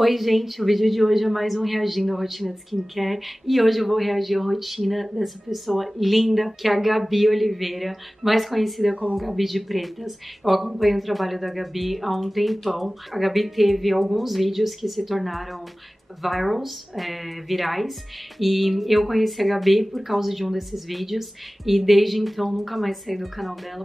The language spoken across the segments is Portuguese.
Oi, gente, o vídeo de hoje é mais um reagindo à rotina de skincare e hoje eu vou reagir à rotina dessa pessoa linda que é a Gabi Oliveira, mais conhecida como Gabi de Pretas. Eu acompanho o trabalho da Gabi há um tempão. A Gabi teve alguns vídeos que se tornaram virals, é, virais, e eu conheci a Gabi por causa de um desses vídeos. E desde então nunca mais saí do canal dela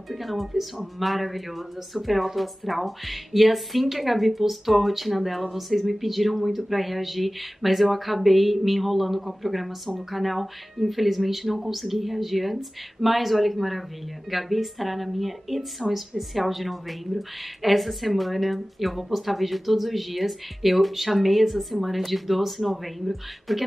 porque ela é uma pessoa maravilhosa, super alto astral. E assim que a Gabi postou a rotina dela, vocês me pediram muito para reagir, mas eu acabei me enrolando com a programação do canal, infelizmente não consegui reagir antes, mas olha que maravilha, Gabi estará na minha edição especial de novembro, essa semana eu vou postar vídeo todos os dias, eu chamei essa semana de de doce novembro, porque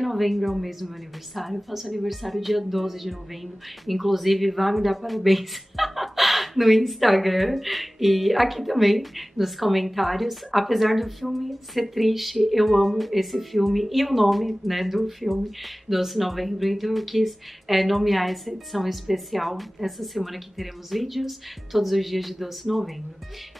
novembro é o mês do meu aniversário. Eu faço aniversário dia 12 de novembro. Inclusive, vá me dar parabéns no Instagram e aqui também nos comentários. Apesar do filme ser triste, eu amo esse filme e o nome né, do filme, Doce Novembro. Então eu quis é, nomear essa edição especial. Essa semana que teremos vídeos todos os dias de Doce Novembro.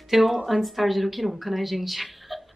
Então, antes tarde do que nunca, né, gente?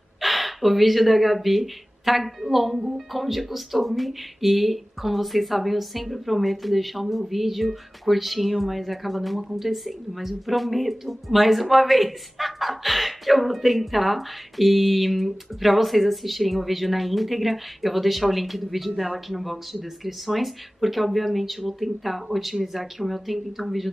o vídeo da Gabi tá longo, como de costume, e como vocês sabem, eu sempre prometo deixar o meu vídeo curtinho, mas acaba não acontecendo. Mas eu prometo, mais uma vez, que eu vou tentar. E para vocês assistirem o vídeo na íntegra, eu vou deixar o link do vídeo dela aqui no box de descrições, porque obviamente eu vou tentar otimizar aqui o meu tempo, então o vídeo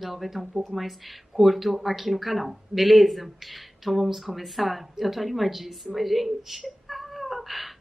dela vai estar um pouco mais curto aqui no canal, beleza? Então vamos começar? Eu tô animadíssima, gente.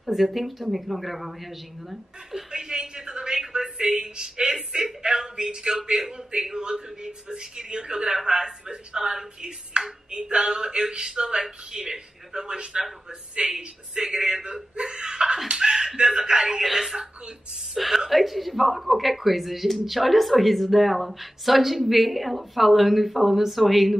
Fazia tempo também que não gravava reagindo, né? Oi, gente, tudo bem com vocês? Esse é um vídeo que eu perguntei no outro vídeo se vocês queriam que eu gravasse. Vocês falaram que sim. Então eu estou aqui, minha filha, pra mostrar pra vocês o segredo dessa carinha, dessa cutis. Antes de falar qualquer coisa, gente, olha o sorriso dela. Só de ver ela falando e falando, sorrindo,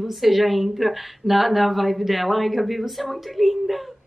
você já entra na, na vibe dela. Ai, Gabi, você é muito linda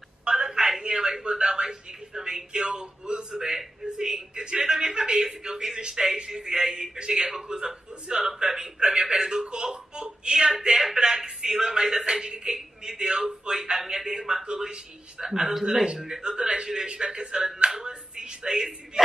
carinha, mas vou dar umas também que eu uso, né? Assim, eu tirei da minha cabeça, que eu fiz os testes e aí eu cheguei à conclusão que funcionam pra mim, pra minha pele do corpo e até pra axila, mas essa dica quem me deu foi a minha dermatologista, Muito a doutora bem. Júlia. Doutora Júlia, eu espero que a senhora não assista esse vídeo.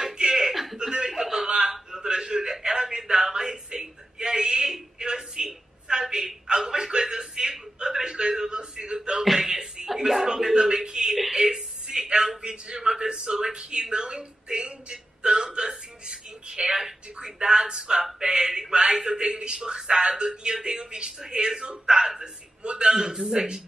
Porque toda vez que eu tô lá, doutora Júlia, ela me dá uma receita. E aí, eu assim, sabe, algumas coisas eu sigo, outras coisas eu não sigo tão bem assim. E vocês vão ver também que esse é um vídeo de uma pessoa que não entende tanto assim de skincare, de cuidados com a pele, mas eu tenho me esforçado e eu tenho visto resultados, assim, mudanças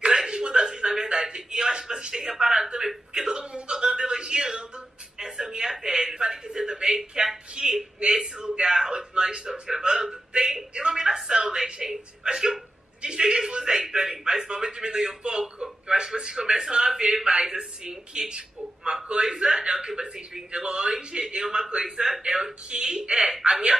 grandes mudanças, na verdade. E eu acho que vocês têm reparado também, porque todo mundo anda elogiando essa minha pele. Vale dizer também que aqui, nesse lugar onde nós estamos gravando, tem iluminação, né, gente? Acho que desliga as luzes aí pra mim, mas vamos diminuir um pouco. Eu acho que vocês começam a ver mais assim que, tipo, uma coisa é o que vocês veem de longe e uma coisa é o que é. A minha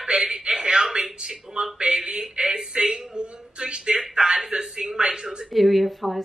pele é realmente uma pele é, sem muitos detalhes, assim, mas não sei. Eu ia falar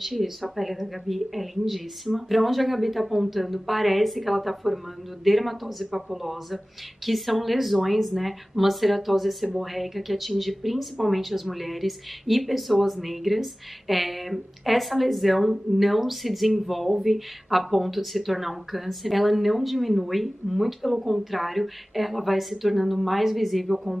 exatamente isso. A pele da Gabi é lindíssima. Pra onde a Gabi tá apontando, parece que ela tá formando dermatose papulosa, que são lesões, né? Uma ceratose seborreica que atinge principalmente as mulheres e pessoas negras. É, essa lesão não se desenvolve a ponto de se tornar um câncer, ela não diminui, muito pelo contrário, ela vai se tornando mais visível com o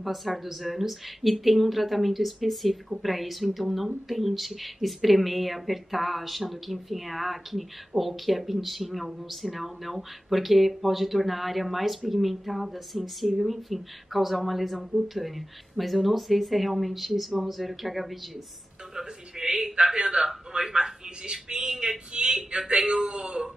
passar dos anos e tem um tratamento específico para isso, então não tente espremer, apertar, achando que enfim é acne ou que é pintinho, algum sinal, não, porque pode tornar a área mais pigmentada, sensível, enfim, causar uma lesão cutânea. Mas eu não sei se é realmente isso, vamos ver o que a Gabi diz. Então, pra vocês verem, tá vendo, ó, umas marquinhas de espinha aqui, eu tenho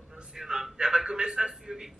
nome. Já vai começar assim o vídeo.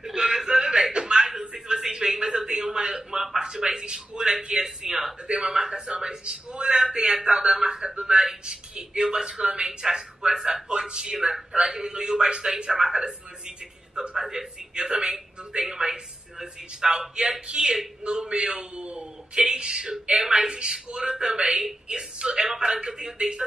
Começando bem. Mas, não sei se vocês veem, mas eu tenho uma, uma parte mais escura aqui, assim, ó. Eu tenho uma marcação mais escura, tem a tal da marca do nariz, que eu particularmente acho que com essa rotina, ela diminuiu bastante a marca da sinusite aqui, de tanto fazer assim. Eu também não tenho mais e tal. E aqui, no meu queixo, é mais escuro também. Isso é uma parada que eu tenho desde a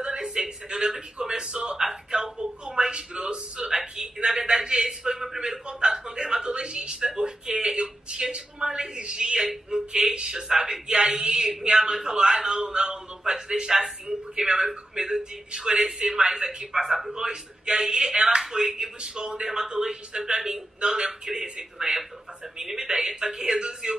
adolescência. Eu lembro que começou a ficar um pouco mais grosso aqui. E na verdade esse foi o meu primeiro contato com o dermatologista, porque eu tinha tipo uma alergia no queixo, sabe? E aí minha mãe falou: ah, não, não, não pode deixar assim, porque minha mãe ficou com medo de escurecer mais aqui passar pro rosto. E aí ela foi e buscou um dermatologista pra mim. Não lembro que ele receitou na época, não faço a mínima ideia. Só que reduziu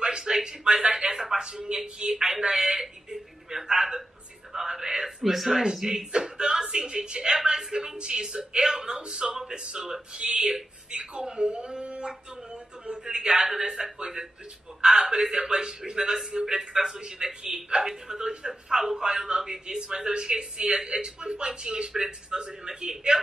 bastante. Mas essa parte minha aqui ainda é hiperpigmentada. Não sei se a palavra é essa, mas Isso eu é. acho que é isso. Então, assim, gente, é basicamente isso. Eu não sou uma pessoa que fico muito, muito, muito ligada nessa coisa do tipo, ah, por exemplo, os, os negocinhos pretos que tá surgindo aqui. A minha dermatologista falou qual é o nome disso, mas eu esqueci. É, é tipo uns pontinhos pretos que estão surgindo aqui. Eu,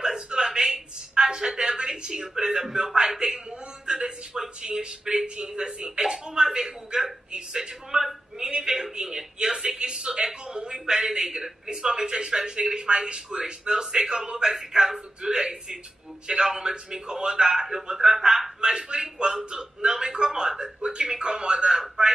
particularmente, acho até bonitinho. Por exemplo, meu pai tem muito desses pontinhos pretinhos assim. É tipo uma verruga, isso. É tipo uma mini verruguinha. E eu sei que isso é comum em pele negra. Principalmente as peles negras mais escuras. Não sei como vai ficar no futuro. Aí se, tipo, chegar o momento de me incomodar, eu vou tratar. Mas, por enquanto, não me incomoda. O que me incomoda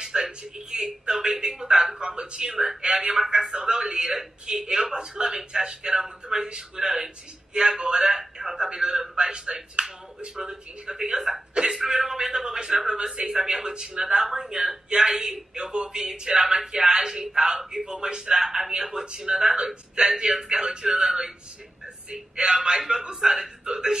bastante e que também tem mudado com a rotina é a minha marcação da olheira. Que eu, particularmente, acho que era muito mais escura antes. E agora ela tá melhorando bastante com os produtinhos que eu tenho usado. Nesse primeiro momento eu vou mostrar pra vocês a minha rotina da manhã. E aí eu vou vir tirar a maquiagem e tal. E vou mostrar a minha rotina da noite. Já adianto que a rotina da noite, assim, é a mais bagunçada de todas.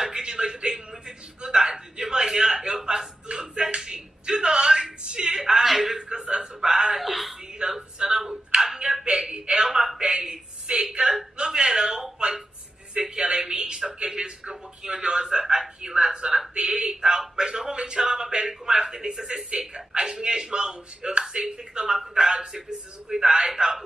Porque de noite eu tenho muita dificuldade. De manhã eu faço tudo certinho. De noite, ai, às vezes cansaço bate, assim, já não funciona muito. A minha pele é uma pele seca. No verão, pode-se dizer que ela é mista, porque às vezes fica um pouquinho oleosa aqui na zona T e tal. Mas normalmente ela é uma pele com maior tendência a ser seca. As minhas mãos, eu sempre tenho que tomar cuidado, sempre preciso cuidar e tal.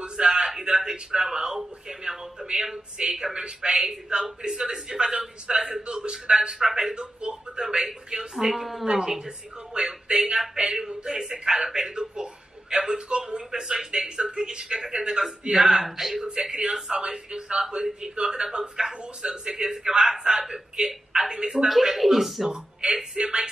Usar hidratante pra mão, porque a minha mão também é muito seca, meus pés. Então, por isso que eu decidi fazer um vídeo trazendo os cuidados pra pele do corpo também, porque eu sei que muita Ah. gente, assim como eu, tem a pele muito ressecada, a pele do corpo. É muito comum em pessoas negras, tanto que a gente fica com aquele negócio de, ah, Verdade. a gente quando você é criança, a mãe fica com aquela coisa de não acredita pra não ficar russa, não sei o que, não sei o que lá, sabe? Porque a tendência O da que pele é isso? é ser mais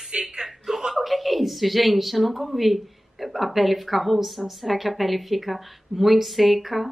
seca do. O que que é isso, gente? Eu nunca ouvi a pele ficar roxa. Será que a pele fica muito seca,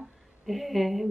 é,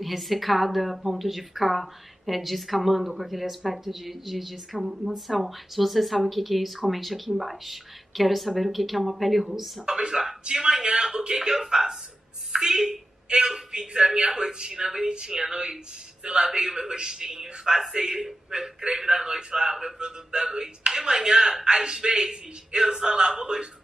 ressecada, a ponto de ficar é, descamando com aquele aspecto de, de descamação? Se você sabe o que é isso, comente aqui embaixo. Quero saber o que que é uma pele roxa. Vamos lá. De manhã, o que que eu faço? Se eu fiz a minha rotina bonitinha à noite, eu lavei o meu rostinho, passei meu creme da noite lá, meu produto da noite. De manhã, às vezes, eu só lavo o rosto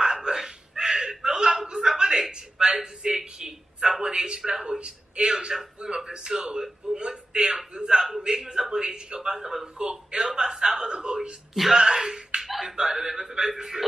água. Não lavo com sabonete. Vale dizer que sabonete para rosto. Eu já fui uma pessoa, por muito tempo, usava o mesmo sabonete que eu passava no corpo, eu passava no rosto. Só... Vitória, né? Você vai dizer.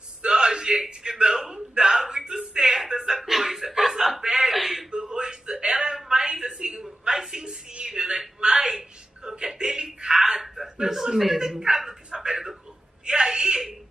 Só, gente, que não dá muito certo essa coisa. Essa pele do rosto, ela é mais, assim, mais sensível, né? Mais, como que é, delicada. Mas Isso o rosto é mesmo. delicado do que essa pele do corpo. E aí, não.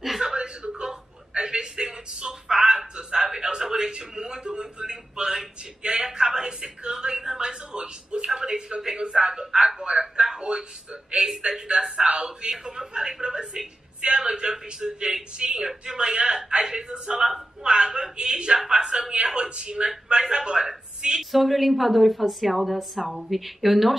O sabonete do corpo, às vezes tem muito sulfato, sabe? É um sabonete muito, muito limpante. E aí acaba ressecando ainda mais o rosto. O sabonete que eu tenho usado agora pra rosto é esse daqui da Salve. Como eu falei pra vocês, se à noite eu fiz tudo direitinho, de manhã, às vezes eu só lavo com água e já faço a minha rotina. Mas agora, se Sobre o limpador facial da Salve, eu não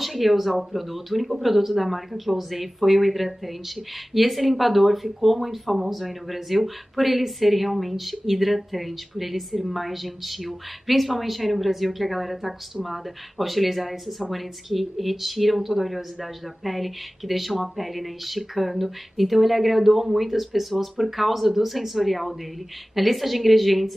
cheguei a usar o produto. O único produto da marca que eu usei foi o hidratante. E esse limpador ficou muito famoso aí no Brasil por ele ser realmente hidratante, por ele ser mais gentil. Principalmente aí no Brasil, que a galera tá acostumada a utilizar esses sabonetes que retiram toda a oleosidade da pele, que deixam a pele né, esticando. Então ele agradou muitas pessoas por causa do sensorial dele. Na lista de ingredientes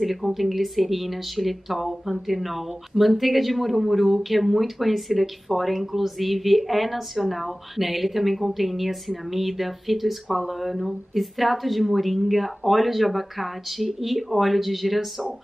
ele contém glicerina, xilitol, pantenol, manteiga de murumuru, que é muito conhecida aqui fora, inclusive é nacional, né? Ele também contém niacinamida, fitoesqualano, extrato de moringa, óleo de abacate e óleo de girassol.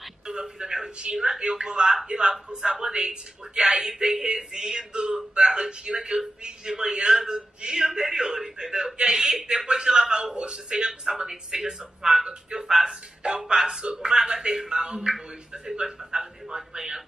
Rotina, eu vou lá e lavo com sabonete, porque aí tem resíduo da rotina que eu fiz de manhã do dia anterior, entendeu? E aí, depois de lavar o rosto, seja com sabonete, seja só com água, o que, que eu faço? Eu passo uma água termal no rosto. Sempre gosto de passar água termal de manhã.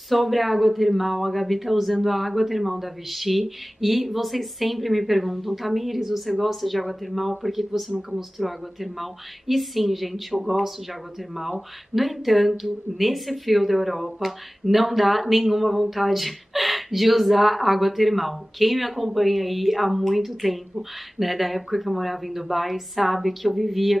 Sobre a água termal, a Gabi tá usando a água termal da Vichy e vocês sempre me perguntam, Tamires, você gosta de água termal? Por que você nunca mostrou água termal? E sim, gente, eu gosto de água termal. No entanto, nesse frio da Europa, não dá nenhuma vontade de usar água termal. Quem me acompanha aí há muito tempo, né, da época que eu morava em Dubai, sabe que eu vivia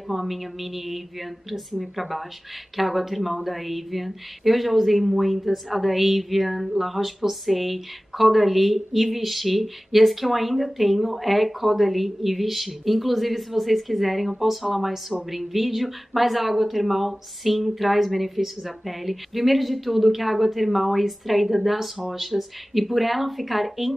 com a minha mini Avian para cima e para baixo, que é a água termal da Avian. Eu já usei muitas, a da Avian, La Roche-Posay, Caudalie e Vichy, e as que eu ainda tenho é Caudalie e Vichy. Inclusive, se vocês quiserem, eu posso falar mais sobre em vídeo, mas a água termal sim traz benefícios à pele. Primeiro de tudo, que a água termal é extraída das rochas e por ela ficar em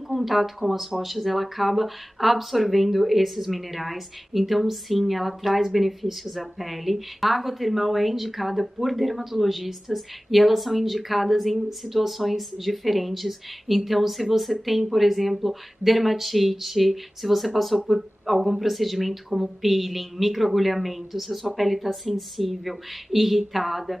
contato com as rochas, ela acaba absorvendo esses minerais. Então, sim, ela traz benefícios à pele. A água termal é indicada por dermatologistas e elas são indicadas em situações diferentes. Então, se você tem, por exemplo, dermatite, se você passou por algum procedimento como peeling, microagulhamento, se a sua pele está sensível, irritada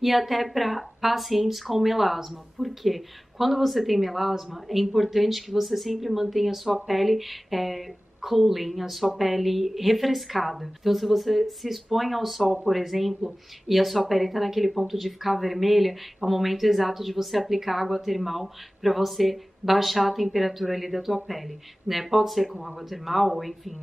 e até para pacientes com melasma. Por quê? Quando você tem melasma, é importante que você sempre mantenha a sua pele é, cooling, a sua pele refrescada. Então, se você se expõe ao sol, por exemplo, e a sua pele está naquele ponto de ficar vermelha, é o momento exato de você aplicar água termal para você baixar a temperatura ali da tua pele, né? Pode ser com água termal ou, enfim,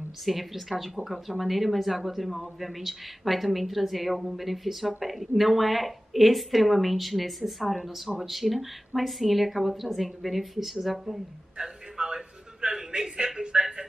se refrescar de qualquer outra maneira, mas a água termal, obviamente, vai também trazer algum benefício à pele. Não é extremamente necessário na sua rotina, mas sim ele acaba trazendo benefícios à pele. Água termal é tudo pra mim, nem sei a quantidade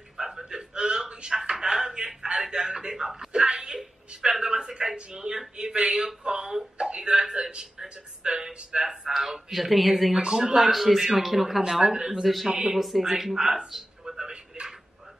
amo encharcar a minha cara de água termal. Aí, espero dar uma secadinha e venho com hidratante antioxidante da Sal. Já tem resenha completíssima aqui no canal, vou deixar pra vocês aqui no card. Eu vou botar mais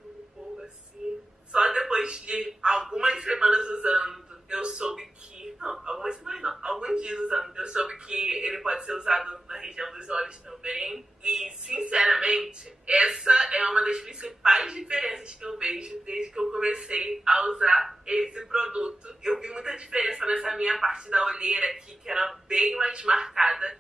um pouco assim. Só depois de algumas semanas usando, eu soube que. Não, algumas semanas não, alguns dias usando, eu soube que ele pode ser usado na região dos olhos também. E, sinceramente, essa é uma das principais diferenças que eu vejo desde que eu comecei a usar esse produto. Eu vi muita diferença nessa minha parte da olheira aqui, que era bem mais marcada.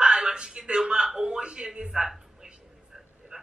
Ah, eu acho que deu uma homogeneizada.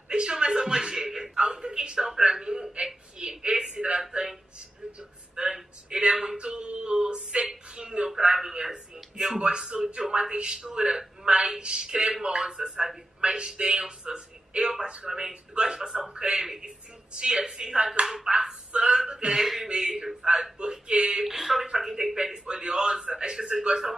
Deixou mais homogênea. A única questão pra mim é que esse hidratante antioxidante, ele é muito sequinho pra mim, assim. Eu gosto de uma textura mais cremosa, sabe? Mais densa, assim. Eu, particularmente, gosto de passar um creme e sentir, assim, sabe? Que eu tô passando creme mesmo, sabe? Porque, principalmente pra quem tem pele oleosa, as pessoas gostam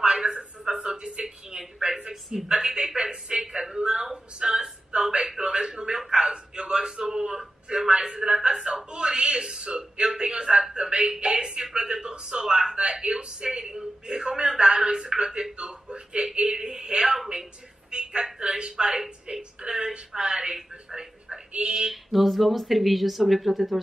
mais dessa sensação de sequinha, de pele sequinha. Sim. Pra quem tem pele seca, não funciona assim tão bem, pelo menos no meu caso. Eu gosto de ter mais hidratação. Por isso, eu tenho usado também esse protetor solar da Eucerin. Me recomendaram esse protetor porque ele realmente fica transparente, gente. Transparente, transparente, transparente. E Nós vamos ter vídeos sobre protetor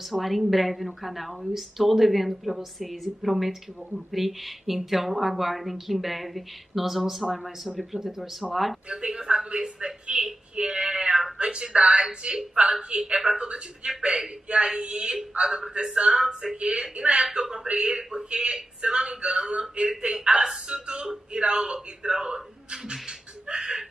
solar em breve no canal. Eu estou devendo para vocês e prometo que vou cumprir. Então aguardem que em breve nós vamos falar mais sobre protetor solar. eu tenho usado esse daqui, que é anti-idade, fala que é pra todo tipo de pele. E aí, autoproteção, não sei o quê. E na época eu comprei ele porque, se eu não me engano, ele tem ácido hidraulônico.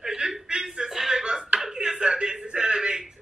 É difícil esse negócio. Eu queria saber, sinceramente,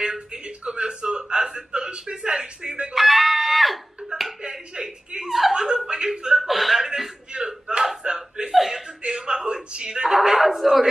momento que a gente começou a ser tão especialista em negócio cuidar da pele, gente? Que isso? Quando foi que as pessoas acordaram e decidiram? Nossa, preciso ter uma rotina de pele Arrasou,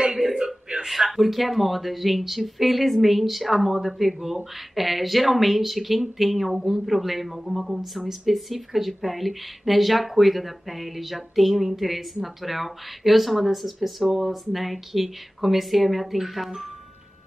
pensar. Porque é moda, gente. Felizmente a moda pegou. É, geralmente, quem tem algum problema, alguma condição específica de pele, né, já cuida da pele, já tem o interesse natural. Eu sou uma dessas pessoas, né, que comecei a me atentar.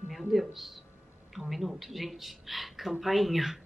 Meu Deus. Um minuto, gente. Campainha.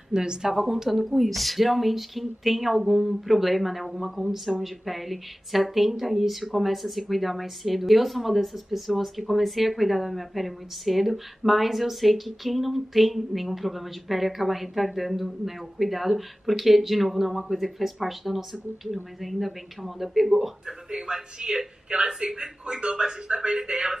Não estava contando com isso. Geralmente, quem tem algum problema, né, alguma condição de pele, se atenta a isso e começa a se cuidar mais cedo. Eu sou uma dessas pessoas que comecei a cuidar da minha pele muito cedo, mas eu sei que quem não tem nenhum problema de pele acaba retardando né, o cuidado, porque, de novo, não é uma coisa que faz parte da nossa cultura, mas ainda bem que a moda pegou. Eu tenho uma tia que ela sempre cuidou bastante da pele dela,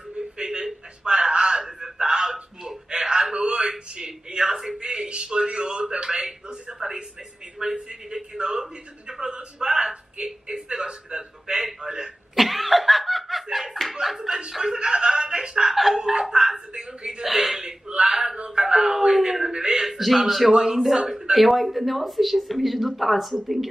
sempre fez né, as paradas e tal, tipo, é, à noite. E ela sempre esfoliou também. Não sei se eu falei isso nesse vídeo, mas esse vídeo aqui não é um vídeo de produtos baratos. Porque esse negócio de cuidado com a pele, olha. Você se quanto tá disposto a gastar. O Tássio tem um vídeo dele lá no canal Herdeiro da Beleza. Gente, eu ainda-? Eu ainda não assisti esse vídeo do Tássio, eu tenho que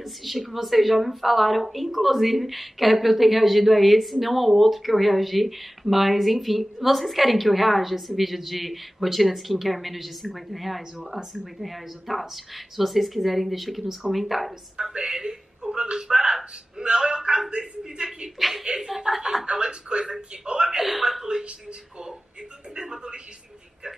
assistir, que vocês já me falaram, inclusive, que era pra eu ter reagido a esse, não ao outro que eu reagi, mas enfim. Vocês querem que eu reaja esse vídeo de rotina de skincare menos de 50 reais, ou a 50 reais do Tássio? Se vocês quiserem, deixa aqui nos comentários. A pele com produtos baratos. Não é o caso desse vídeo aqui, porque esse aqui é uma de coisa que ou a minha dermatologista indicou, e tudo que dermatologista indica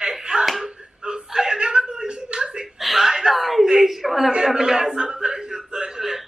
é caro. Não sei a dermatologista indica assim. Mas, Ai, assim, gente, que maravilhosa. Não a doutora Gil, doutora Juliana.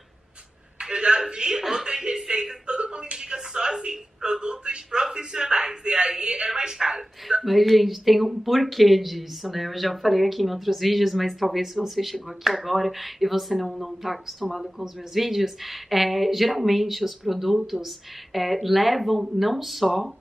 Eu já vi outras receitas, todo mundo indica só assim, produtos profissionais. E aí é mais caro. Então, Mas, gente, tem um porquê disso, né? Eu já falei aqui em outros vídeos, mas talvez se você chegou aqui agora e você não, não tá acostumado com os meus vídeos, é, geralmente os produtos é, levam não só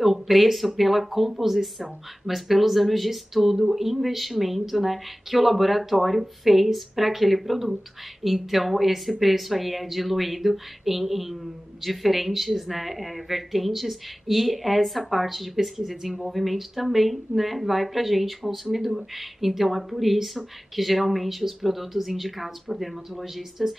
o preço pela composição, mas pelos anos de estudo investimento, né, que o laboratório fez para aquele produto. Então, esse preço aí é diluído em, em diferentes, né, é, vertentes e essa parte de pesquisa e desenvolvimento também, né, vai para gente consumidor. Então, é por isso que geralmente os produtos indicados por dermatologistas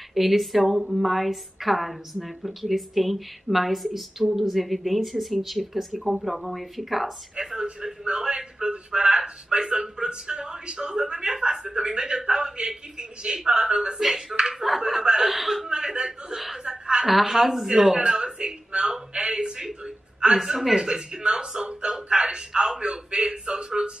eles são mais caros, né, porque eles têm mais estudos, evidências científicas que comprovam a eficácia. essa rotina aqui não é de produtos baratos, mas são de produtos que eu não estou usando na minha face. Eu também não adiantava vir aqui fingir e falar pra vocês que eu tô usando barata, quando na verdade tô usando coisa cara. Arrasou. Assim, não é esse o intuito. As mesmo. coisas que não são tão caras, ao meu ver, são os produtos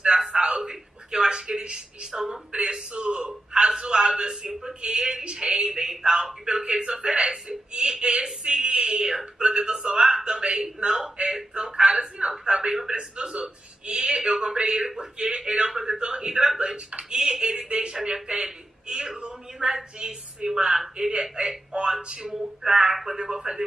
da Salve, porque eu acho que eles estão num preço razoável, assim, porque eles rendem e tal, e pelo que eles oferecem. E esse protetor solar também não é tão caro assim, não, tá bem no preço dos outros. E eu comprei ele porque ele é um protetor hidratante. E ele deixa a minha pele iluminadíssima. Ele é, é ótimo pra quando eu vou fazer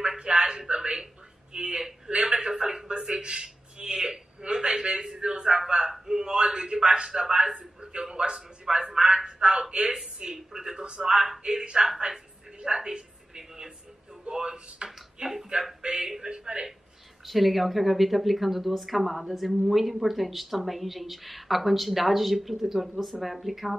maquiagem também, porque lembra que eu falei com vocês que muitas vezes eu usava um óleo debaixo da base, porque eu não gosto muito de base mate e tal. Esse protetor solar, ele já faz isso, ele já deixa esse brilhinho assim, que eu gosto. E ele fica bem transparente. Achei legal que a Gabi tá aplicando duas camadas. É muito importante também, gente, a quantidade de protetor que você vai aplicar,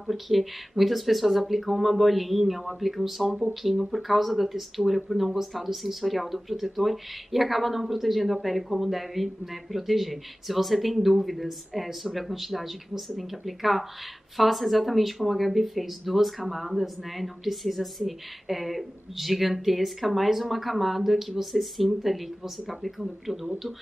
porque muitas pessoas aplicam uma bolinha ou aplicam só um pouquinho por causa da textura, por não gostar do sensorial do protetor e acaba não protegendo a pele como deve né, proteger. Se você tem dúvidas é, sobre a quantidade que você tem que aplicar, faça exatamente como a Gabi fez, duas camadas, né? Não precisa ser é, gigantesca, mais uma camada que você sinta ali que você está aplicando o produto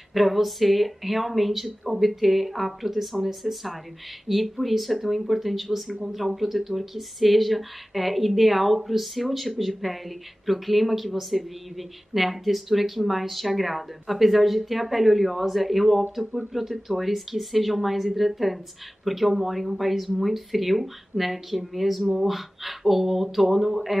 para você realmente obter a proteção necessária. E por isso é tão importante você encontrar um protetor que seja é, ideal para o seu tipo de pele, para o clima que você vive, né? A textura que mais te agrada. Apesar de ter a pele oleosa, eu opto por protetores que sejam mais hidratantes, porque eu moro em um país muito frio, né? Que mesmo o outono é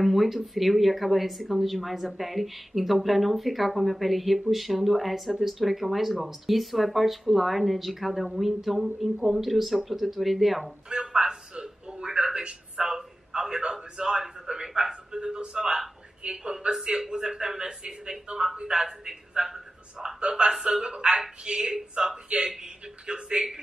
muito frio e acaba ressecando demais a pele. Então, para não ficar com a minha pele repuxando, essa é a textura que eu mais gosto. Isso é particular, né, de cada um, então encontre o seu protetor ideal. Como eu passo o hidratante de salve ao redor dos olhos, eu também passo o protetor solar. Porque quando você usa vitamina C, você tem que tomar cuidado, você tem que usar protetor solar. Tô passando aqui, só porque é vídeo, porque eu sempre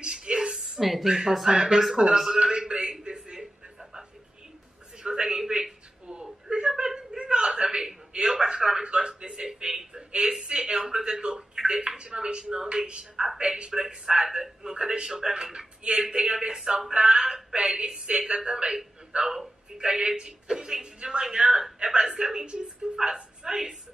esqueço. É, tem que passar no agora pescoço. gravando, eu lembrei desse, dessa parte aqui. Vocês conseguem ver que, tipo, deixa a pele brilhosa mesmo. Eu, particularmente, gosto desse efeito. Esse é um protetor definitivamente não deixa a pele esbranquiçada. Nunca deixou pra mim. E ele tem a versão pra pele seca também. Então, fica aí a dica. E, gente, de manhã é basicamente isso que eu faço. Só isso.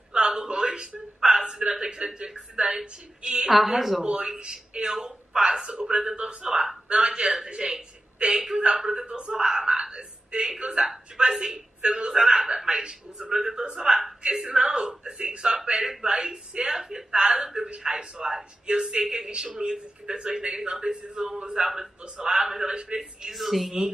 Lavo o rosto, passo hidratante antioxidante e Arrasou. depois eu passo o protetor solar. Não adianta, gente. Tem que usar o protetor solar, amadas. Tem que usar. Tipo assim, você não usa nada, mas usa o protetor solar. Porque senão, assim, sua pele vai ser afetada pelos raios solares. E eu sei que existe um mito de que pessoas negras não precisam usar o protetor solar, mas elas precisam Sim, sim,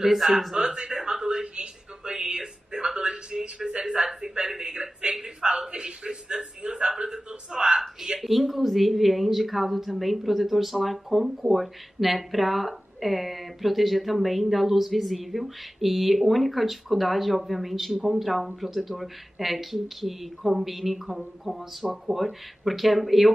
precisam. usar. Todos os dermatologistas que eu conheço, dermatologistas especializados em pele negra, sempre falam que a gente precisa sim usar protetor solar. E Inclusive, é indicado também protetor solar com cor, né? Pra é, proteger também da luz visível e única dificuldade, obviamente, encontrar um protetor é, que, que combine com, com a sua cor, porque eu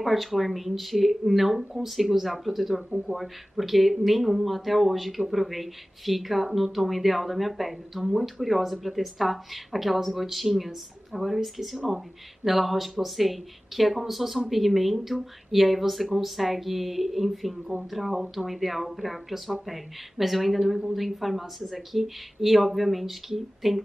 particularmente não consigo usar protetor com cor, porque nenhum até hoje que eu provei fica no tom ideal da minha pele. Estou muito curiosa para testar aquelas gotinhas agora eu esqueci o nome, dela Roche-Posay, que é como se fosse um pigmento e aí você consegue, enfim, encontrar o tom ideal para sua pele. Mas eu ainda não encontrei em farmácias aqui e obviamente que tem que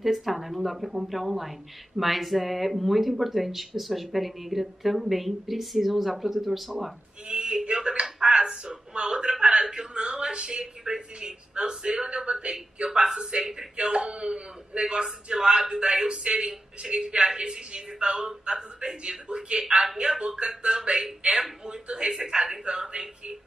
testar, né? Não dá para comprar online. Mas é muito importante, pessoas de pele negra também precisam usar protetor solar. E eu também passo uma outra parada que eu não achei aqui pra esse vídeo. Não sei onde eu botei, que eu passo sempre, que é um negócio de lábio da Eucerin. Eu cheguei de viagem esses dias, então tá tudo perdido. Porque a minha boca também é muito ressecada, então eu tenho que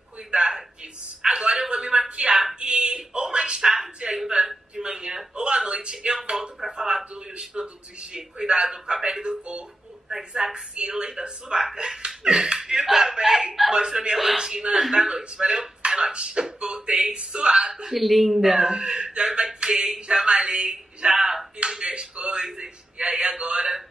cuidar disso. Agora eu vou me maquiar e ou mais tarde ainda de manhã ou à noite eu volto para falar dos produtos de cuidado com a pele do corpo das axilas da suvaca. e também mostra minha rotina da noite. Valeu? É nóis. Voltei suada. Que linda. Já me maquiei, já malhei, já fiz minhas coisas. E aí agora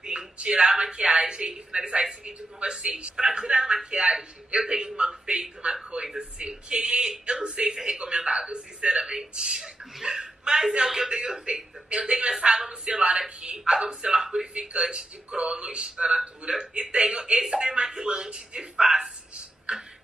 vim tirar a maquiagem e finalizar esse vídeo com vocês. Pra tirar a maquiagem, eu tenho uma, feito uma coisa assim, que eu não sei se é recomendável, sinceramente. Mas é o que eu tenho feito. Eu tenho essa água micelar aqui, água micelar purificante de Cronos, da Natura. E tenho esse demaquilante de faces.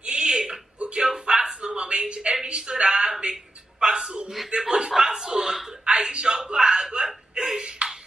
E o que eu faço normalmente é misturar, meio que tipo, passo um, depois passo outro, aí jogo água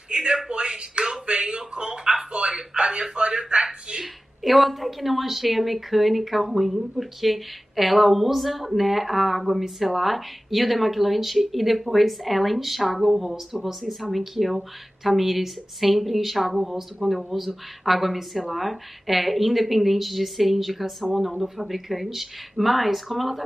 e depois eu venho com a fóreo. A minha fóreo tá aqui eu até que não achei a mecânica ruim, porque ela usa né, a água micelar e o demaquilante e depois ela enxágua o rosto. Vocês sabem que eu, Tamires, sempre enxago o rosto quando eu uso água micelar, é, independente de ser indicação ou não do fabricante. Mas, como ela tá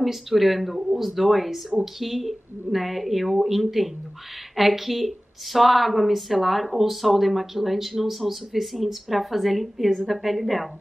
misturando os dois, o que né, eu entendo é que só a água micelar ou só o demaquilante não são suficientes para fazer a limpeza da pele dela,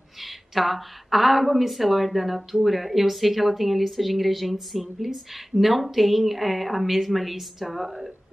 tá? A água micelar da Natura, eu sei que ela tem a lista de ingredientes simples, não tem é, a mesma lista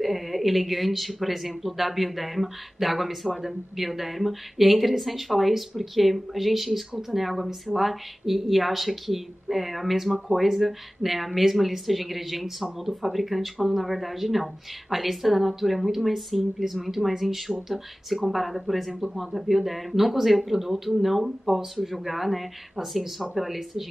é, elegante, por exemplo, da Bioderma, da água micelar da Bioderma. E é interessante falar isso porque a gente escuta né, água micelar e, e acha que é a mesma coisa, né, a mesma lista de ingredientes, só muda o fabricante, quando na verdade não. A lista da Natura é muito mais simples, muito mais enxuta, se comparada, por exemplo, com a da Bioderma. Nunca usei o produto, não posso julgar, né, assim, só pela lista de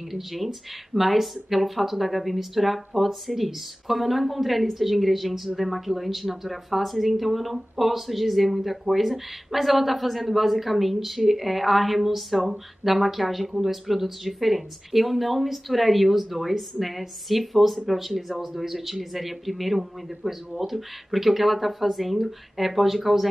ingredientes, mas pelo fato da Gabi misturar, pode ser isso. Como eu não encontrei a lista de ingredientes do demaquilante Natura Natura Fáceis, então eu não posso dizer muita coisa, mas ela tá fazendo basicamente é, a remoção da maquiagem com dois produtos diferentes. Eu não misturaria os dois, né? Se fosse para utilizar os dois, eu utilizaria primeiro um e depois o outro, porque o que ela tá fazendo é, pode causar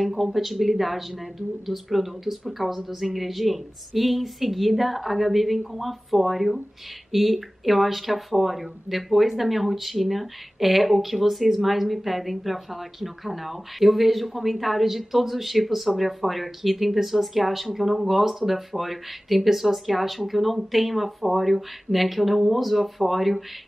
incompatibilidade, né, do, dos produtos por causa dos ingredientes. E em seguida, a Gabi vem com a Fóreo, e eu acho que a Fóreo, depois da minha rotina, é o que vocês mais me pedem para falar aqui no canal. Eu vejo comentários de todos os tipos sobre a Fóreo aqui. Tem pessoas que acham que eu não gosto da Fóreo, tem pessoas que acham que eu não tenho a Fóreo, né, que eu não uso a Fóreo.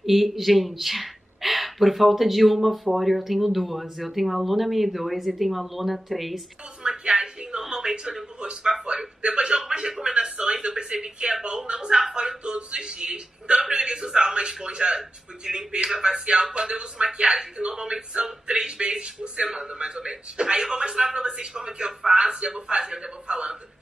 E, gente, por falta de uma Fóreo, eu tenho duas. Eu tenho a Luna Mini 2 e tenho a Luna 3. Eu uso maquiagem normalmente eu limpo o rosto com a Fóreo. Depois de algumas recomendações, eu percebi que é bom não usar a Fóreo todos os dias. Então eu preferi usar uma esponja tipo, de limpeza facial quando eu uso maquiagem, que normalmente são três vezes por semana, mais ou menos. Aí eu vou mostrar pra vocês como é que eu faço, já vou fazendo, já vou falando.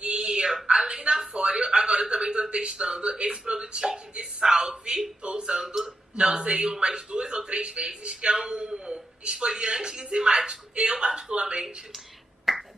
E além da Fóreo, agora eu também tô testando esse produtinho aqui de Salve. Tô usando, já usei umas duas ou três vezes, que é um esfoliante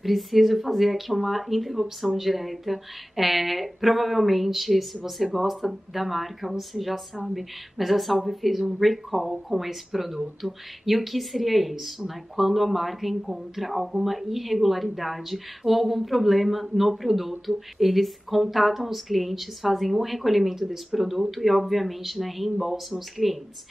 preciso fazer aqui uma interrupção direta. É, provavelmente, se você gosta da marca, você já sabe, mas a Salve fez um recall com esse produto. E o que seria isso, né? Quando a marca encontra alguma irregularidade ou algum problema no produto, eles contatam os clientes, fazem o recolhimento desse produto e, obviamente, né, reembolsam os clientes.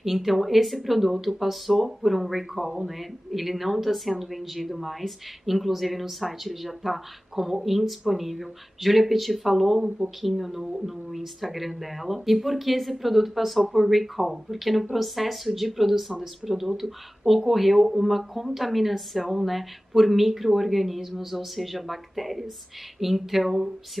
Então, esse produto passou por um recall, né? Ele não está sendo vendido mais, inclusive no site ele já tá como indisponível. Julia Petit falou um pouquinho no, no Instagram dela. E por que esse produto passou por recall? Porque no processo de produção desse produto ocorreu uma contaminação, né, por micro-organismos, ou seja, bactérias. Então, se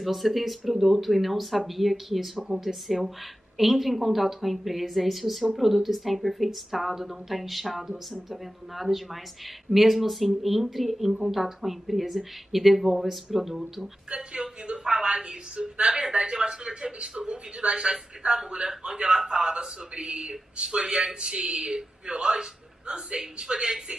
você tem esse produto e não sabia que isso aconteceu, entre em contato com a empresa e se o seu produto está em perfeito estado, não está inchado, você não está vendo nada demais, mesmo assim, entre em contato com a empresa e devolva esse produto. Nunca tinha ouvido falar nisso. Na verdade, eu acho que eu já tinha visto um vídeo da Joyce Kitamura, onde ela falava sobre esfoliante biológico não sei, esfoliante sem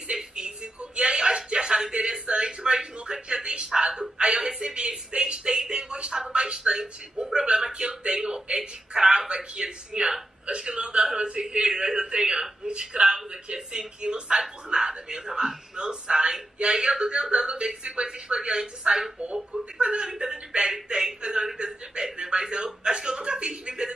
ser físico. E aí eu acho que achado interessante, mas nunca tinha testado. Aí eu recebi esse, testei e tenho gostado bastante. Um problema que eu tenho é de cravo aqui, assim, ó Acho que não dá pra você querer, mas eu tenho uns cravos aqui assim que não sai por nada, meus amados. Não saem. E aí eu tô tentando ver que se com esse esfoliante sai um pouco. Tem que fazer uma limpeza de pele? Tem que fazer uma limpeza de pele, né? Mas eu acho que eu nunca fiz limpeza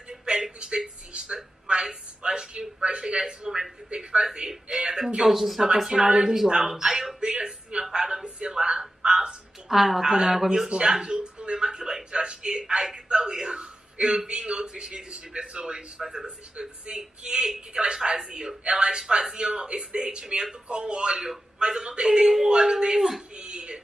de pele com esteticista. Mas acho que vai chegar esse momento que tem que fazer. É, até porque eu uso maquiagem e tal. Aí eu venho assim, ó, para micelar, passo um pouco ah, cara, água e eu já junto com o demaquilante. Eu acho que aí que tá o erro. Eu vi em outros vídeos de pessoas fazendo essas coisas assim, que o que, que, elas faziam? Elas faziam esse derretimento com óleo. Mas eu não tenho nenhum óleo desse que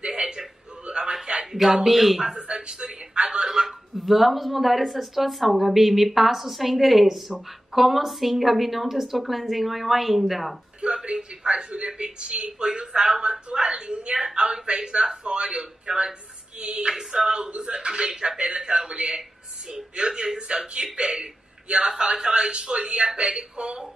derrete a, a maquiagem. Então Gabi, eu faço essa misturinha. Agora uma. Vamos mudar essa situação, Gabi. Me passa o seu endereço. Como assim, Gabi não testou cleansing oil ainda? O que eu aprendi com a Julia Petit foi usar uma toalhinha ao invés da Fóreo, que ela disse que isso ela usa. Gente, a pele daquela mulher Sim, meu Deus do céu, que pele! E ela fala que ela esfolia a pele com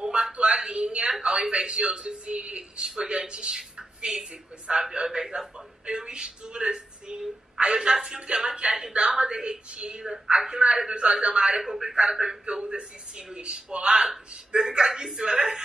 uma toalhinha ao invés de outros esfoliantes físicos, sabe? Ao invés da. Aí eu misturo assim. Aí eu já sinto que a maquiagem dá uma derretida. Aqui na área dos olhos é uma área complicada pra mim, porque eu uso esses cílios polados. Delicadíssima, né?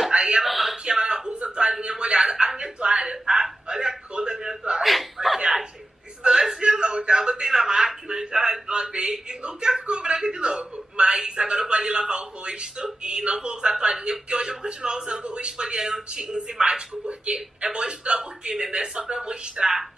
Aí ela fala que ela usa toalhinha molhada. A minha toalha, tá? Olha a cor da minha toalha. Maquiagem. Isso não é assim, não. Já botei na máquina, já lavei e nunca ficou branca de novo. Mas agora eu vou ali lavar o rosto e não vou usar toalhinha, porque hoje eu vou continuar usando o esfoliante enzimático, porque é bom explicar o porquê, né? Não é só pra mostrar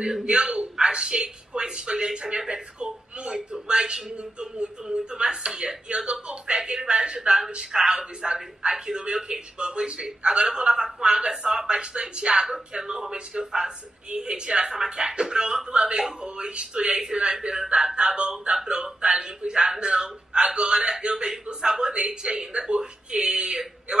eu achei que com esse esfoliante a minha pele ficou muito, mas muito, muito, muito macia. E eu tô com fé que ele vai ajudar nos cravos, sabe? Aqui no meu queixo. Vamos ver. Agora eu vou lavar com água, só bastante água, que é normalmente que eu faço, e retirar essa maquiagem. Pronto, lavei o rosto. E aí você vai me perguntar: tá bom, tá pronto, tá limpo já? Não. Agora eu venho com sabonete ainda, porque eu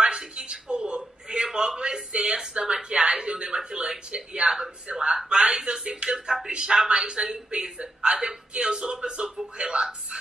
acho que, tipo, remove o excesso da maquiagem, o demaquilante e a água micelar. Mas eu sempre tento caprichar mais na limpeza. Até porque eu sou uma pessoa um pouco relaxa.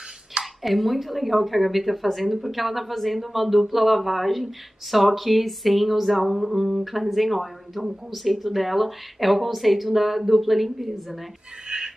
É muito legal o que a Gabi tá fazendo, porque ela tá fazendo uma dupla lavagem, só que sem usar um, um cleansing oil. Então o conceito dela é o conceito da dupla limpeza, né?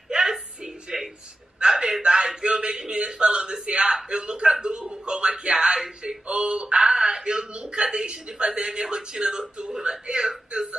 É assim, gente. Na verdade, eu vejo meninas falando assim, ah, eu nunca durmo com maquiagem. Ou, ah, eu nunca deixo de fazer a minha rotina noturna. Eu, eu só...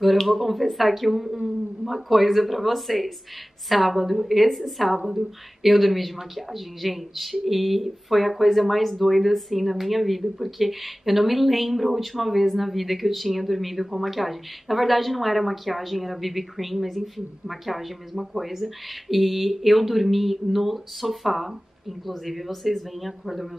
Agora eu vou confessar aqui um, um, uma coisa para vocês. Sábado, esse sábado, eu dormi de maquiagem, gente. E foi a coisa mais doida assim na minha vida, porque eu não me lembro a última vez na vida que eu tinha dormido com maquiagem. Na verdade, não era maquiagem, era BB cream, mas enfim, maquiagem, mesma coisa. E eu dormi no sofá Inclusive, vocês veem a cor do meu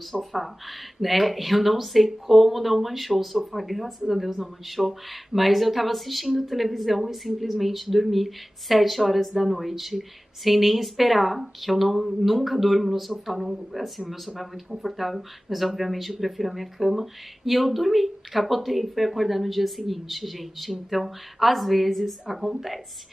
sofá, né? Eu não sei como não manchou o sofá, graças a Deus não manchou, mas eu tava assistindo televisão e simplesmente dormi sete horas da noite sem nem esperar, que eu não nunca durmo no sofá, não, assim, o meu sofá é muito confortável, mas obviamente eu prefiro a minha cama, e eu dormi, capotei fui acordar no dia seguinte, gente. Então, às vezes acontece,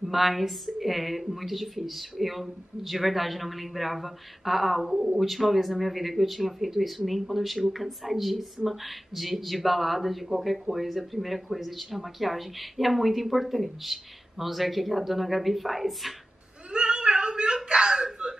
mas é muito difícil. Eu de verdade não me lembrava a, a, última vez na minha vida que eu tinha feito isso, nem quando eu chego cansadíssima de, de balada, de qualquer coisa, a primeira coisa é tirar a maquiagem, e é muito importante. Vamos ver o que a dona Gabi faz.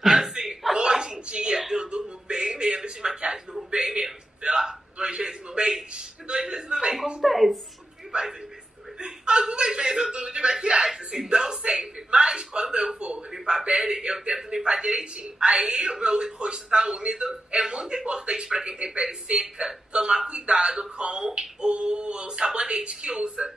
Assim, hoje em dia eu durmo bem menos de maquiagem, durmo bem menos, sei lá, duas vezes no mês. Duas vezes no mês. Acontece. Um pouquinho mais às vezes também. Algumas vezes eu durmo de maquiagem, assim, não sempre. Mas quando eu for limpar a pele, eu tento limpar direitinho. Aí o meu rosto tá úmido. É muito importante pra quem tem pele seca tomar cuidado com o sabonete que usa.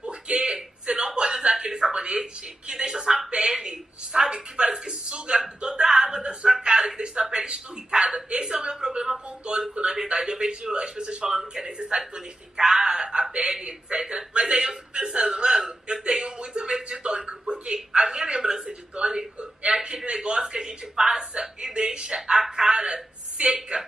Porque você não pode usar aquele sabonete que deixa sua pele, sabe? Que parece que suga toda a água da sua cara, que deixa sua pele esturricada. Esse é o meu problema com o tônico, na verdade. Eu vejo as pessoas falando que é necessário tonificar a pele, etc. Mas aí eu fico pensando, mano, eu tenho muito medo de tônico, porque a minha lembrança de tônico é aquele negócio que a gente passa e deixa a cara seca,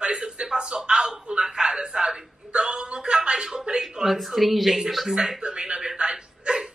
parecendo que você passou álcool na cara, sabe? Então eu nunca mais comprei tônico. Astringente, Nem sempre né? serve também, na verdade.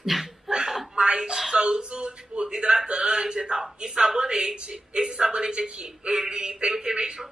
Mas só uso, tipo, hidratante e tal. E sabonete. Esse sabonete aqui, ele tem o que mesmo?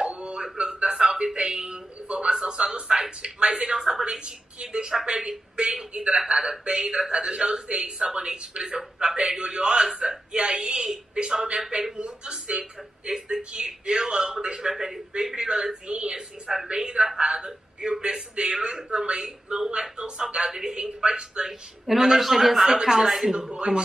O produto da Salve tem informação só no site. Mas ele é um sabonete que deixa a pele bem hidratada, bem hidratada. Eu já usei sabonete, por exemplo, pra pele oleosa. E aí, deixava minha pele muito seca. Esse daqui, eu amo. Deixa minha pele bem brilhosinha, assim, sabe? Bem hidratada. E o preço dele também não é tão salgado, ele rende bastante. Eu não vou deixaria lavar, vou secar tirar assim, ele do como a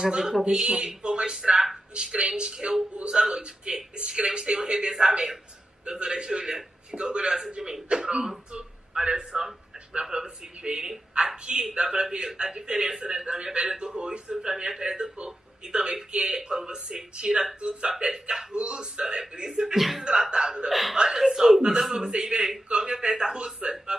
Gabi tá rosto. E vou mostrar os cremes que eu uso à noite, porque esses cremes têm um revezamento. Doutora Júlia, fica orgulhosa de mim. Pronto, olha só, acho que dá pra vocês verem. Aqui dá pra ver a diferença né, da minha pele do rosto pra minha pele do corpo. E também porque quando você tira tudo, sua pele fica russa, né? Por isso eu preciso hidratada. Olha só, tá dando pra vocês verem como minha pele tá russa? Uma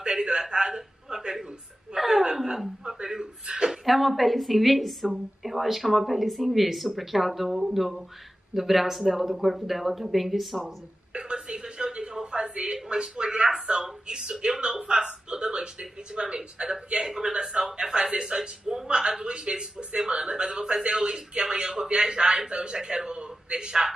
pele hidratada, uma pele russa. Uma pele hidratada, uma pele russa. É uma pele sem vício? Eu acho que é uma pele sem vício, porque a do, do, do braço dela, do corpo dela, tá bem viçosa. Com vocês, hoje é o dia que eu vou fazer uma esfoliação. Isso eu não faço toda noite, definitivamente. Até porque a recomendação é fazer só de uma a duas vezes por semana. Mas eu vou fazer hoje porque amanhã eu vou viajar, então eu já quero deixar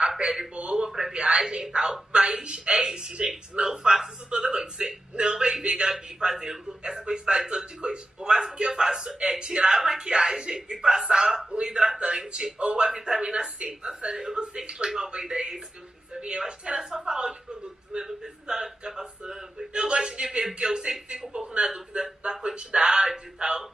a pele boa pra viagem e tal. Mas é isso, gente. Não faço isso toda noite. Você não vai ver Gabi fazendo essa quantidade toda de coisa. O máximo que eu faço é tirar a maquiagem e passar um hidratante ou a vitamina C. Nossa, eu não sei se foi uma boa ideia isso que eu fiz, sabia? Eu acho que era só falar de produto, né? Não precisava ficar passando. Eu gosto de ver, porque eu sempre fico um pouco na dúvida da quantidade e tal.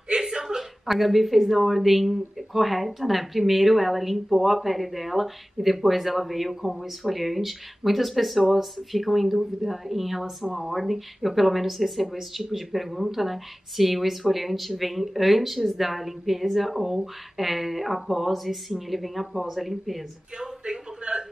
Esse é um produto. A Gabi fez na ordem correta, né? Primeiro ela limpou a pele dela e depois ela veio com o esfoliante. Muitas pessoas ficam em dúvida em relação à ordem. Eu, pelo menos, recebo esse tipo de pergunta, né? Se o esfoliante vem antes da limpeza ou é, após, e sim, ele vem após a limpeza. eu tenho um pouco dúvida.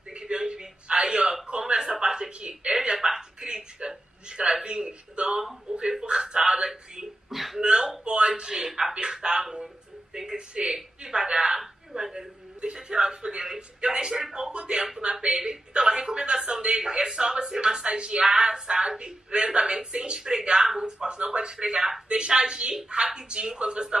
Que ver os vídeos. Aí, ó, como essa parte aqui é minha parte crítica dos cravinhos, dou um reforçado aqui. Não pode apertar muito. Tem que ser devagar, devagarzinho. Deixa eu tirar o esfoliante. Eu deixo ele pouco tempo na pele. Então, a recomendação dele é só você massagear, sabe? Lentamente, sem esfregar muito forte. Não pode esfregar. Deixar agir rapidinho enquanto você tá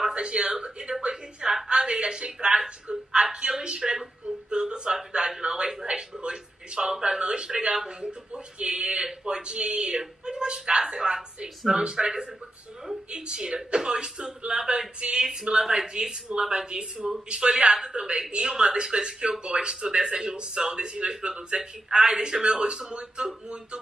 massageando e depois retirar. Amei, achei prático. Aqui eu não esfrego com tanta suavidade, não, mas no resto do rosto. Eles falam pra não esfregar muito, porque pode, pode machucar, sei lá, não sei. Então esfrega assim um pouquinho e tira. Rosto lavadíssimo, lavadíssimo, lavadíssimo. Esfoliado também. E uma das coisas que eu gosto dessa junção desses dois produtos é que, ai, deixa meu rosto muito, muito,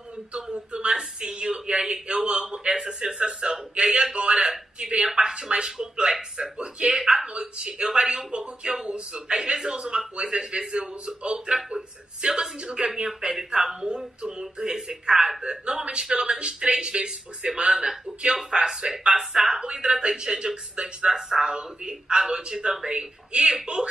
muito, muito macio. E aí eu amo essa sensação. E aí agora que vem a parte mais complexa. Porque à noite eu vario um pouco o que eu uso. Às vezes eu uso uma coisa, às vezes eu uso outra coisa. Se eu tô sentindo que a minha pele tá muito, muito ressecada, normalmente pelo menos três vezes por semana, o que eu faço é passar o hidratante antioxidante da Salve à noite também. E por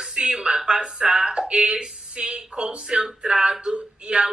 cima, passar esse concentrado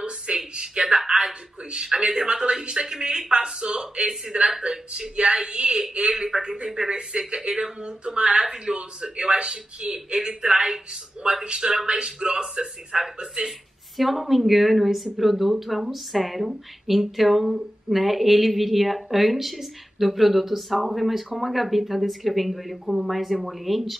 6, que é da Adicus. A minha dermatologista que me passou esse hidratante. E aí, ele, pra quem tem pele seca, ele é muito maravilhoso. Eu acho que ele traz uma textura mais grossa, assim, sabe? Você Se eu não me engano, esse produto é um sérum, então, né, ele viria antes do produto Salve, mas como a Gabi tá descrevendo ele como mais emoliente,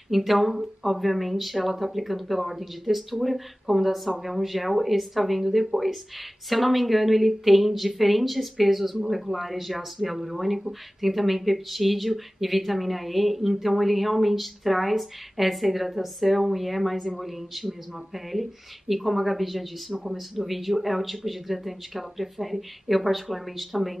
então, obviamente, ela tá aplicando pela ordem de textura, como da Salve é um gel, esse tá vendo depois. Se eu não me engano, ele tem diferentes pesos moleculares de ácido hialurônico, tem também peptídeo e vitamina E, então ele realmente traz essa hidratação e é mais emoliente mesmo a pele. E como a Gabi já disse no começo do vídeo, é o tipo de hidratante que ela prefere. Eu, particularmente, também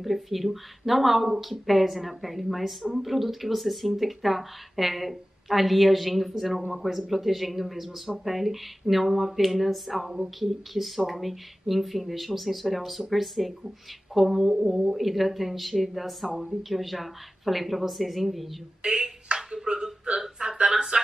prefiro. Não algo que pese na pele, mas um produto que você sinta que tá. É, ali agindo, fazendo alguma coisa, protegendo mesmo a sua pele, não apenas algo que, que some, enfim, deixa um sensorial super seco, como o hidratante da Salve, que eu já falei para vocês em vídeo. Que o produto sabe, tá na sua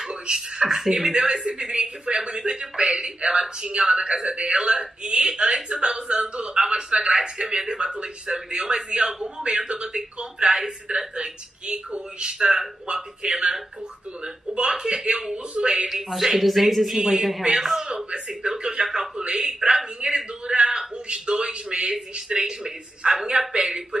E me deu esse vidrinho que foi a bonita de pele. Ela tinha lá na casa dela. E antes eu tava usando a amostra grátis que a minha dermatologista me deu, mas em algum momento eu vou ter que comprar esse hidratante, que custa uma pequena fortuna. O bom é que eu uso ele Acho sempre. que 250 reais. Pelo, assim, pelo que eu já calculei, pra mim ele dura uns dois meses, três meses. A minha pele, por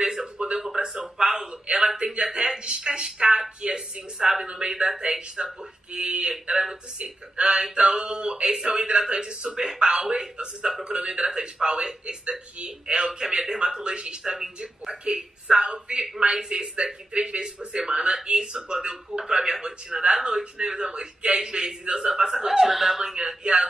exemplo, quando eu vou pra São Paulo, ela tende até a descascar aqui, assim, sabe, no meio da testa, porque ela é muito seca. Ah, então, esse é o hidratante Super Power. Você está procurando hidratante Power, esse daqui é o que a minha dermatologista me indicou. Ok, salve, mas esse daqui três vezes por semana. Isso quando eu cumpro a minha rotina da noite, né, meus amores? Que às vezes eu só faço a rotina da manhã e à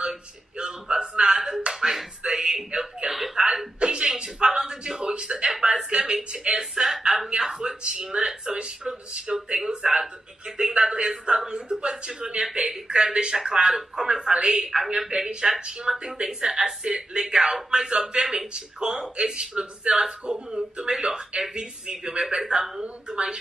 noite eu não faço nada, mas isso daí é um pequeno detalhe. E, gente, falando de rosto, é basicamente essa a minha rotina. São esses produtos que eu tenho usado e que tem dado resultado muito positivo minha pele. Quero deixar claro, como eu falei, a minha pele já tinha uma tendência a ser legal, mas obviamente com esses produtos ela ficou muito melhor. É visível, minha pele tá muito mais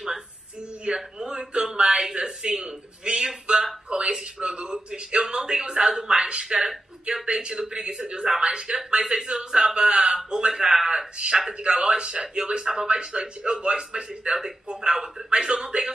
macia, muito mais assim, viva com esses produtos. Eu não tenho usado máscara, porque eu tenho tido preguiça de usar máscara, mas antes eu usava uma que era chata de galocha e eu gostava bastante. Eu gosto bastante dela, tenho que comprar outra. Mas eu não tenho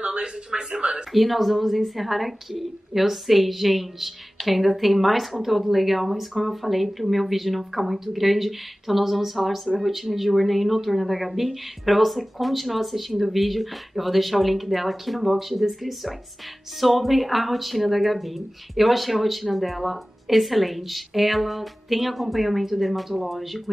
nas últimas semanas. E nós vamos encerrar aqui. Eu sei, gente, que ainda tem mais conteúdo legal, mas como eu falei, para o meu vídeo não ficar muito grande, então nós vamos falar sobre a rotina diurna e noturna da Gabi. Para você continuar assistindo o vídeo, eu vou deixar o link dela aqui no box de descrições. Sobre a rotina da Gabi, eu achei a rotina dela excelente. Ela tem acompanhamento dermatológico,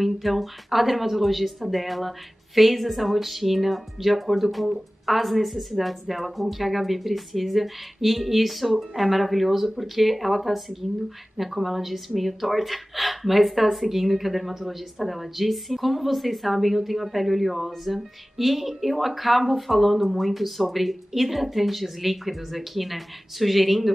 então a dermatologista dela fez essa rotina de acordo com as necessidades dela, com o que a Gabi precisa, e isso é maravilhoso porque ela tá seguindo, né, como ela disse, meio torta, mas tá seguindo o que a dermatologista dela disse. Como vocês sabem, eu tenho a pele oleosa e eu acabo falando muito sobre hidratantes líquidos aqui, né, sugerindo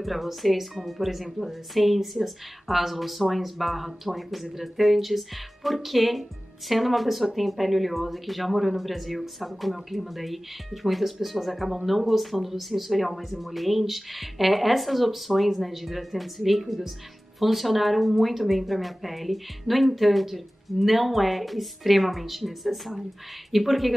para vocês, como por exemplo as essências, as loções barra tônicos hidratantes, porque sendo uma pessoa que tem pele oleosa, que já morou no Brasil, que sabe como é o clima daí e que muitas pessoas acabam não gostando do sensorial mais emoliente, é, essas opções né, de hidratantes líquidos funcionaram muito bem para minha pele. No entanto, não é extremamente necessário. E por que, que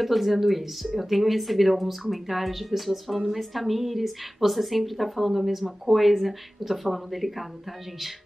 eu tô dizendo isso? Eu tenho recebido alguns comentários de pessoas falando, mas Tamires, você sempre tá falando a mesma coisa. Eu tô falando delicado, tá, gente?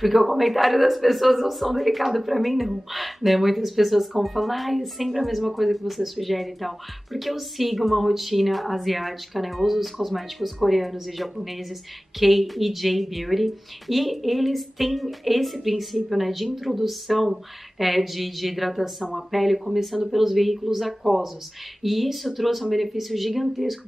Porque o comentário das pessoas não são delicado para mim não, né? Muitas pessoas como falam, ah, é sempre a mesma coisa que você sugere e tal, porque eu sigo uma rotina asiática, né? uso os cosméticos coreanos e japoneses K e J Beauty e eles têm esse princípio, né, de introdução é, de, de hidratação à pele, começando pelos veículos aquosos e isso trouxe um benefício gigantesco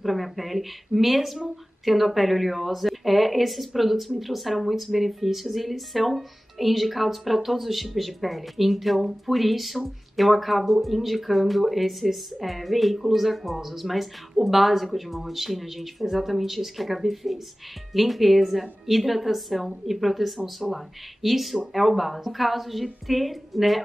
para minha pele, mesmo tendo a pele oleosa. É, esses produtos me trouxeram muitos benefícios e eles são indicados para todos os tipos de pele. Então, por isso, eu acabo indicando esses é, veículos aquosos. Mas o básico de uma rotina, gente, foi exatamente isso que a Gabi fez: limpeza, hidratação e proteção solar. Isso é o básico. No caso de ter né,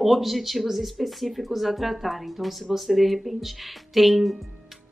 objetivos específicos a tratar. Então, se você de repente tem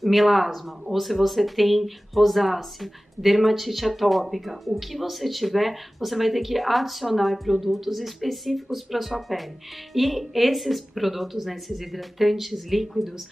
melasma, ou se você tem rosácea, dermatite atópica, o que você tiver, você vai ter que adicionar produtos específicos para sua pele. E esses produtos, né, esses hidratantes líquidos,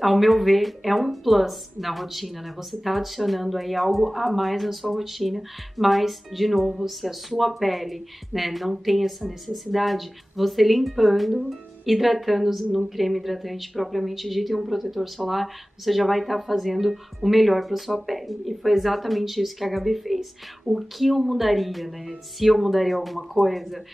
ao meu ver, é um plus na rotina, né? Você está adicionando aí algo a mais na sua rotina, mas, de novo, se a sua pele né, não tem essa necessidade, você limpando hidratando num creme hidratante propriamente dito e um protetor solar, você já vai estar tá fazendo o melhor para sua pele. E foi exatamente isso que a Gabi fez. O que eu mudaria, né? Se eu mudaria alguma coisa,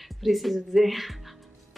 preciso dizer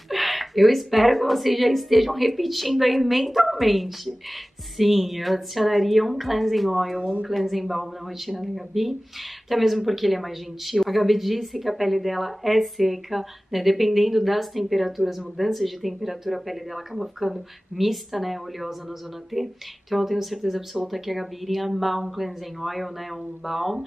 Eu espero que vocês já estejam repetindo aí mentalmente. Sim, eu adicionaria um cleansing oil ou um cleansing balm na rotina da Gabi, até mesmo porque ele é mais gentil. A Gabi disse que a pele dela é seca, né? Dependendo das temperaturas, mudanças de temperatura, a pele dela acaba ficando mista, né? Oleosa na zona T. Então eu tenho certeza absoluta que a Gabi iria amar um cleansing oil, né? Um balm.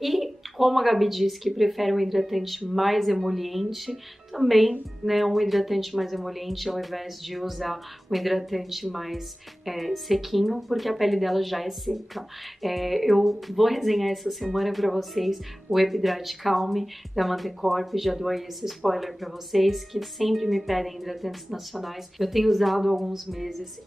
E como a Gabi disse que prefere um hidratante mais emoliente, também né, um hidratante mais emoliente ao invés de usar um hidratante mais é, sequinho, porque a pele dela já é seca. É, eu vou resenhar essa semana para vocês o Epidrate Calme da Mantecorp, já dou aí esse spoiler para vocês, que sempre me pedem hidratantes nacionais. Eu tenho usado alguns meses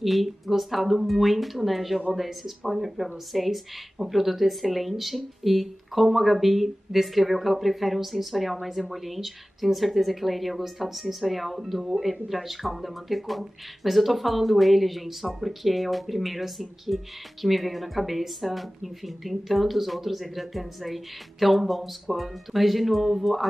e gostado muito, né, já vou dar esse spoiler para vocês. É um produto excelente e como a Gabi descreveu que ela prefere um sensorial mais emoliente, tenho certeza que ela iria gostar do sensorial do Epidrate Calmo da Mantecorp. Mas eu tô falando ele, gente, só porque é o primeiro, assim, que, que me veio na cabeça. Enfim, tem tantos outros hidratantes aí tão bons quanto. Mas, de novo, a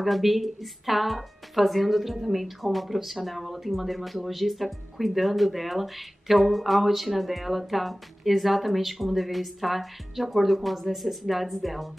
Gabi está fazendo o tratamento com uma profissional. Ela tem uma dermatologista cuidando dela. Então, a rotina dela tá exatamente como deveria estar, de acordo com as necessidades dela.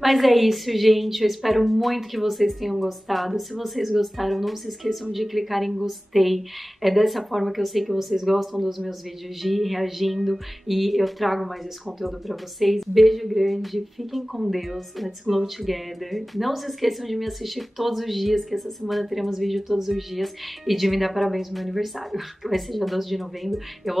Mas é isso, gente. Eu espero muito que vocês tenham gostado. Se vocês gostaram, não se esqueçam de clicar em gostei. É dessa forma que eu sei que vocês gostam dos meus vídeos de reagindo e eu trago mais esse conteúdo para vocês. Beijo grande, fiquem com Deus. Let's glow together. Não se esqueçam de me assistir todos os dias, que essa semana teremos vídeo todos os dias e de me dar parabéns no meu aniversário, que vai ser dia 12 de novembro. Eu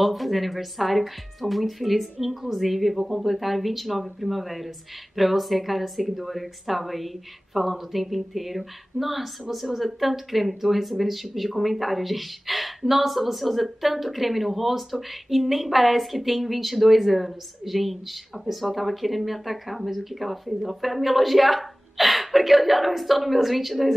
amo fazer aniversário. Estou muito feliz, inclusive vou completar 29 primaveras. Para você, cara, seguidora que estava aí falando o tempo inteiro: Nossa, você usa tanto creme. Tô recebendo esse tipo de comentário, gente. Nossa, você usa tanto creme no rosto e nem parece que tem 22 anos. Gente, a pessoa tava querendo me atacar, mas o que, que ela fez? Ela foi me elogiar. Porque eu já não estou nos meus 22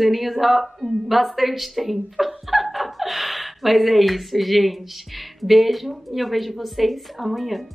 aninhos há bastante tempo. Mas é isso, gente. Beijo e eu vejo vocês amanhã.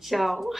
Tchau.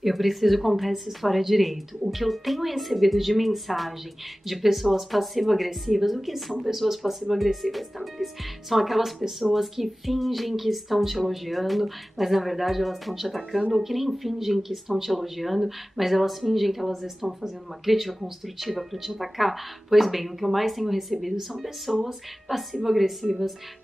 Eu preciso contar essa história direito. O que eu tenho recebido de mensagem de pessoas passivo-agressivas, o que são pessoas passivo-agressivas, Tamiris? São aquelas pessoas que fingem que estão te elogiando, mas na verdade elas estão te atacando, ou que nem fingem que estão te elogiando, mas elas fingem que elas estão fazendo uma crítica construtiva para te atacar. Pois bem, o que eu mais tenho recebido são pessoas passivo-agressivas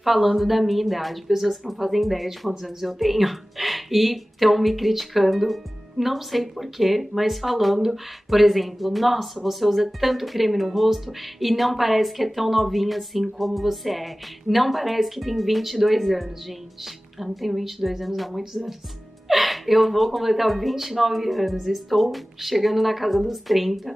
falando da minha idade, pessoas que não fazem ideia de quantos anos eu tenho e estão me criticando não sei porquê, mas falando, por exemplo, nossa, você usa tanto creme no rosto e não parece que é tão novinha assim como você é. Não parece que tem 22 anos, gente. Eu não tenho 22 anos há muitos anos. Eu vou completar 29 anos, estou chegando na casa dos 30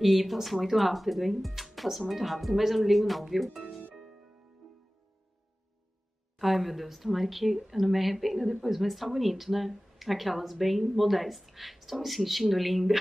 e passou muito rápido, hein? Passou muito rápido, mas eu não ligo não, viu? Ai meu Deus, tomara que eu não me arrependa depois, mas tá bonito, né? Aquelas bem modestas. Estou me sentindo linda.